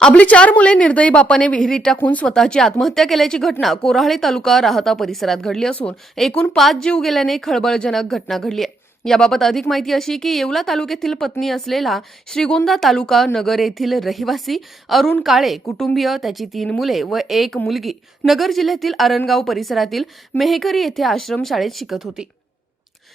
आपली चार मुले निर्दयी बापाने विहिरीत टाकून स्वतःची आत्महत्या केल्याची घटना कोराळे तालुका राहता परिसरात घडली असून एकूण पाच जीव गेल्याने खळबळजनक घटना घडली आहे. याबाबत अधिक माहिती अशी की येवला तालुक्यातील पत्नी असलेला श्रीगोंदा तालुका नगर येथील रहिवासी अरुण काळे कुटुंबीय त्याची तीन मुले व एक मुलगी नगर जिल्ह्यातील आरणगाव परिसरातील मेहकरी येथे आश्रमशाळेत शिकत होती.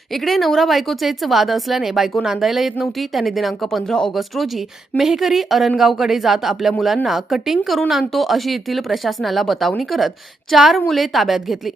इकडे नवरा बायकोचेच वाद असल्याने बायको नांदायला येत नव्हती. त्याने दिनांक पंधरा ऑगस्ट रोजी मेहकरी अरणगावकडे जात आपल्या मुलांना कटिंग करून आणतो अशी येथील प्रशासनाला बतावणी करत चार मुले ताब्यात घेतली.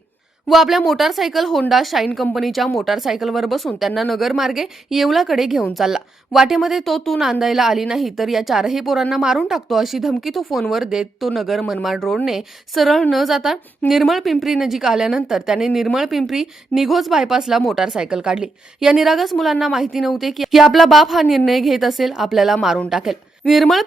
व आपल्या मोटारसायकल होंडा शाईन कंपनीच्या मोटारसायकलवर बसून त्यांना नगरमार्गे येवलाकडे घेऊन चालला. वाटेमध्ये तो तू नांदायला आली नाही तर या चारही पोरांना मारून टाकतो अशी धमकी तो फोनवर देत तो नगर मनमाड रोडने सरळ न जाता निर्मळ पिंपरी नजीक आल्यानंतर त्याने निर्मळ पिंपरी निघोज बायपासला मोटारसायकल काढली. या निरागस मुलांना माहिती नव्हते की की आपला बाप हा निर्णय घेत असेल आपल्याला मारून टाकेल. निर्मळ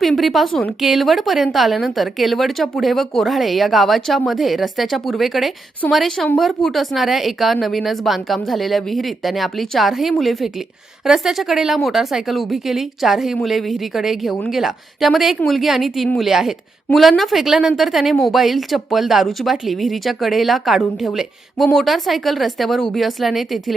पिंपरीपासून केलवड पर्यंत आल्यानंतर केलवडच्या पुढे व कोराळे या गावाच्या मध्ये रस्त्याच्या पूर्वेकडे सुमारे शंभर फूट असणाऱ्या एका नवीनच बांधकाम झालेल्या विहिरीत त्याने आपली चारही मुले फेकली. रस्त्याच्या कडेला मोटारसायकल उभी केली चारही मुले विहिरीकडे घेऊन गेला. त्यामध्ये एक मुलगी आणि तीन मुले आहेत. मुलांना फेकल्यानंतर त्याने मोबाईल चप्पल दारूची बाटली विहिरीच्या कडेला काढून ठेवले व मोटारसायकल रस्त्यावर उभी असल्याने तेथील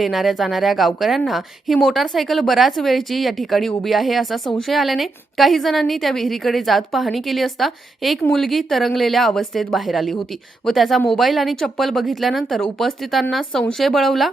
येणाऱ्या जाणाऱ्या गावकऱ्यांना ही मोटारसायकल बऱ्याच वेळची या ठिकाणी उभी आहे असा संशय आल्याने काही जणांनी त्या विहिरीकडे जात पाहणी केली असता एक मुलगी तरंगलेल्या अवस्थेत बाहेर आली होती व त्याचा मोबाईल आणि चप्पल बघितल्यानंतर उपस्थितांना संशय बळवला.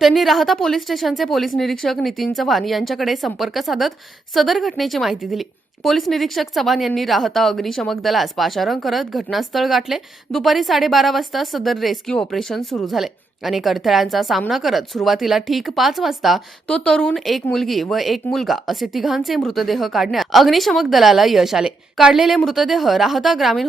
त्यांनी राहता पोलीस स्टेशनचे पोलीस निरीक्षक नितीन चव्हाण यांच्याकडे संपर्क साधत सदर घटनेची माहिती दिली. पोलीस निरीक्षक चव्हाण यांनी राहता अग्निशमक दलास पाचारण करत घटनास्थळ गाठले. दुपारी साडेबारा वाजता सदर रेस्क्यू ऑपरेशन सुरू झाले. अनेक अडथळ्यांचा सामना करत सुरुवातीला ठीक पाच वाजता तो तरुण एक मुलगी व एक मुलगा असे तिघांचे मृतदेह काढण्यात अग्निशमक दलाला यश आले. काढलेले मृतदेह राहता ग्रामीण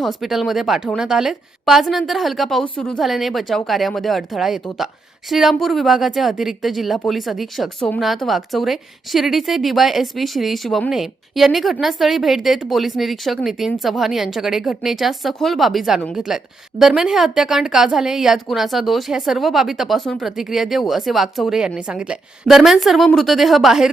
हॉस्पिटलमध्ये पाठवण्यात आलेत. पाच नंतर हलका पाऊस सुरू झाल्याने बचाव कार्यामध्ये अडथळा येत होता. श्रीरामपूर विभागाचे अतिरिक्त जिल्हा पोलीस अधीक्षक सोमनाथ वागचौरे शिर्डीचे डीवायएसपी श्री शिवमने यांनी घटनास्थळी भेट देत पोलीस निरीक्षक नितीन चव्हाण यांच्याकडे घटनेच्या सखोल बाबी जाणून घेतल्यात. दरम्यान हे हत्याकांड का झाले यात कुणाचा दोष ह्या सर्व बाबी तपासून प्रतिक्रिया देऊ असे वागचौरे यांनी सांगितले. दरम्यान सर्व मृतदेह बाहेर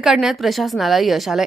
काढण्यात प्रशासनाला यश आलंय.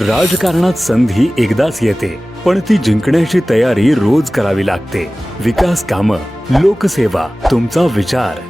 राजकारणात संधी एकदाच येते पण ती जिंकण्याची तयारी रोज करावी लागते. विकास कामं लोकसेवा तुमचा विचार.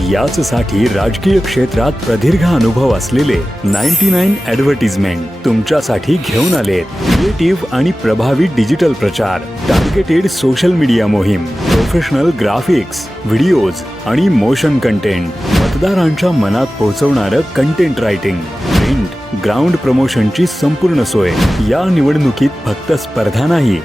याच साठी राजकीय क्षेत्रात प्रदीर्घ अनुभव असलेले नाईन्टी नाईन ऍडव्हर्टिजमेंट तुमच्यासाठी घेऊन आले क्रिएटिव्ह आणि प्रभावी डिजिटल प्रचार. टार्गेटेड सोशल मीडिया मोहीम. Professional graphics. व्हिडिओज आणि मोशन कंटेंट. मतदारांच्या मनात पोहोचवणारं कंटेंट रायटिंग प्रिंट ग्राउंड प्रमोशनची संपूर्ण सोय. या निवडणुकीत फक्त स्पर्धा नाही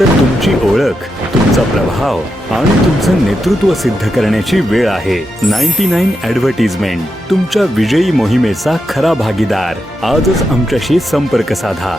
तर तुमची ओळख तुमचा प्रभाव आणि तुमचं नेतृत्व सिद्ध करण्याची वेळ आहे. नाईन्टी नाईन ऍडव्हर्टिजमेंट तुमच्या विजयी मोहिमेचा खरा भागीदार. आजच आमच्याशी संपर्क साधा.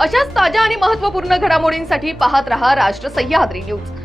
अशाच ताज्या आणि महत्त्वपूर्ण घडामोडींसाठी पाहत रहा राष्ट्र सह्याद्री न्यूज.